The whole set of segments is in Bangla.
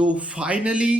তো ফাইনালি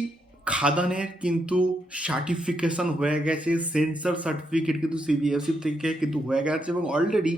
খাদানের কিন্তু সার্টিফিকেশন হয়ে গেছে সেন্সার সার্টিফিকেট কিন্তু সিবিএসসি থেকে কিন্তু হয়ে গেছে এবং অলরেডি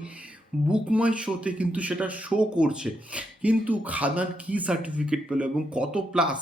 বুকমাই শোতে কিন্তু সেটা শো করছে। কিন্তু খাদান কি সার্টিফিকেট পেল এবং কত প্লাস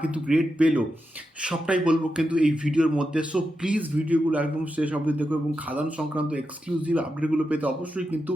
কিন্তু গ্রেড পেল, সবটাই বলব কিন্তু এই ভিডিওর মধ্যে। সো প্লিজ ভিডিওগুলো একদম শেষ অবধি দেখো এবং খাদান সংক্রান্ত এক্সক্লুসিভ আপডেটগুলো পেতে অবশ্যই কিন্তু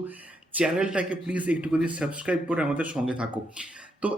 চ্যানেলটাকে প্লিজ একটুখানি সাবস্ক্রাইব করে আমাদের সঙ্গে থাকো।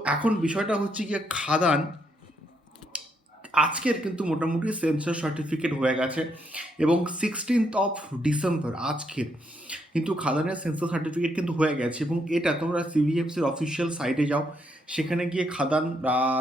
এখন বিষয়টা হচ্ছে গিয়ে খাদান আজকের কিন্তু মোটামুটি সেন্সার সার্টিফিকেট হয়ে গেছে এবং সিক্সটিন্থ অফ ডিসেম্বর আজকের কিন্তু খাদানের সেন্সার সার্টিফিকেট কিন্তু হয়ে গেছে এবং এটা তোমরা সিভিএফসির অফিসিয়াল সাইটে যাও, সেখানে গিয়ে খাদান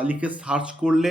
লিখে সার্চ করলে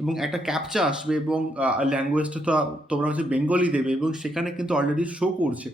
এবং একটা ক্যাপচা আসবে এবং ল্যাঙ্গুয়েজটা তো তোমরা হচ্ছে বেঙ্গলি দেবে এবং সেখানে কিন্তু অলরেডি শো করছে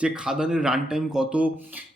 যে খাদানের রান টাইম কত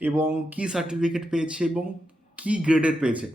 এবং কি সার্টিফিকেট পেয়েছে এবং কি গ্রেডের পেয়েছে?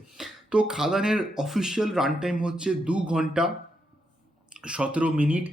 তো খাদানের অফিসিয়াল রান টাইম হচ্ছে দু ঘণ্টা সতেরো মিনিট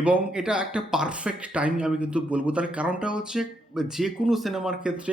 এবং এটা একটা পারফেক্ট টাইম আমি কিন্তু বলব। তার কারণটা হচ্ছে যে কোনো সিনেমার ক্ষেত্রে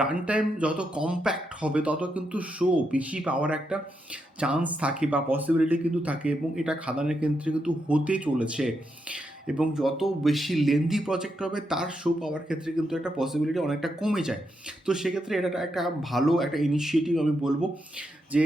রান টাইম যত কম্প্যাক্ট হবে, তত কিন্তু শো বেশি পাওয়ার একটা চান্স থাকে বা পসিবিলিটি কিন্তু থাকে এবং এটা খাদানের ক্ষেত্রে কিন্তু হতে চলেছে। এবং যত বেশি লেন্দি প্রজেক্ট হবে, তার শো পাওয়ার ক্ষেত্রে কিন্তু একটা পসিবিলিটি অনেকটা কমে যায়। তো সেক্ষেত্রে এটা একটা ভালো একটা ইনিশিয়েটিভ আমি বলব যে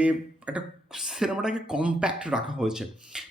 একটা সিনেমাটাকে কম্প্যাক্ট রাখা হয়েছে।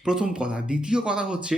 প্রথম কথা। দ্বিতীয় কথা হচ্ছে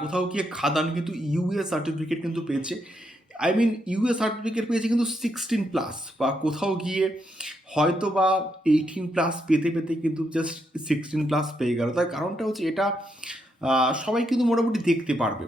কোথাও গিয়ে খাদান কিন্তু ইউএ সার্টিফিকেট কিন্তু পেয়েছে। আই মিন ইউএ সার্টিফিকেট পেয়েছে কিন্তু সিক্সটিন প্লাস বা কোথাও গিয়ে হয়তো বা এইটিন প্লাস পেতে পেতে কিন্তু জাস্ট সিক্সটিন প্লাস পেয়ে গেল। তার কারণটা হচ্ছে এটা সবাই কিন্তু মোটামুটি দেখতে পারবে।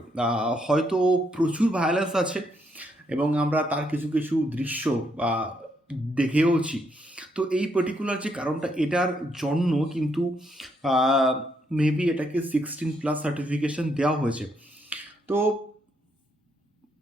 হয়তো প্রচুর ভায়োলেন্স আছে এবং আমরা তার কিছু কিছু দৃশ্য দেখেওছি। তো এই পার্টিকুলার যে কারণটা, এটার জন্য কিন্তু মেবি এটাকে সিক্সটিন প্লাস সার্টিফিকেশন দেওয়া হয়েছে। তো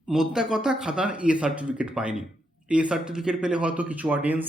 মোদ্দা কথা, খাদান এ সার্টিফিকেট পায়নি। এ সার্টিফিকেট পেলে হয়তো কিছু অডিয়েন্স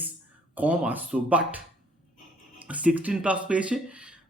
কম আসতো বাট সিক্সটিন প্লাস পেয়েছে।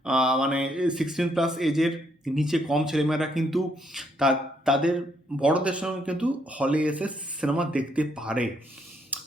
মানে সিক্সটিন প্লাস এজের নিচে কম ছেলেমেয়েরা কিন্তু তা- তাদের বড়দের সঙ্গে কিন্তু হলে এসে সিনেমা দেখতে পারে।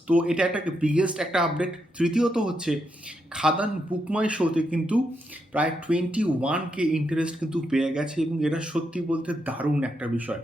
তো এটা একটা বিগেস্ট একটা আপডেট তৃতীয়ত হচ্ছে, খাদান বুকমাই শোতে কিন্তু প্রায় টোয়েন্টি ওয়ানকে ইন্টারেস্ট কিন্তু পেয়ে গেছে এবং এটা সত্যি বলতে দারুণ একটা বিষয়।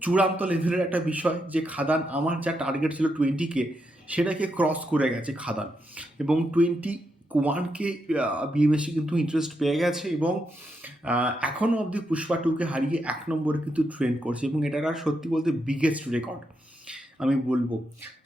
চূড়ান্ত লেভেলের একটা বিষয় যে খাদান আমার যা টার্গেট ছিল টোয়েন্টিকে সেটাকে ক্রস করে গেছে খাদান। এবং টোয়েন্টি ওয়ানকে বিএমএসি কিন্তু ইন্টারেস্ট পেয়ে গেছে এবং আহ, এখনও অবধি পুষ্পা টুকে হারিয়ে এক নম্বরে কিন্তু ট্রেন্ড করছে এবং এটা সত্যি বলতে বিগেস্ট রেকর্ড আমি বলব।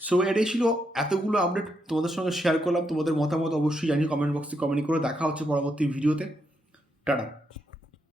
সো এটাই ছিল এতগুলো আপডেট তোমাদের সঙ্গে শেয়ার করলাম। তোমাদের মতামত অবশ্যই জানিয়ে কমেন্ট বক্সে কমেন্ট করে। দেখা হচ্ছে পরবর্তী ভিডিওতে টাটা।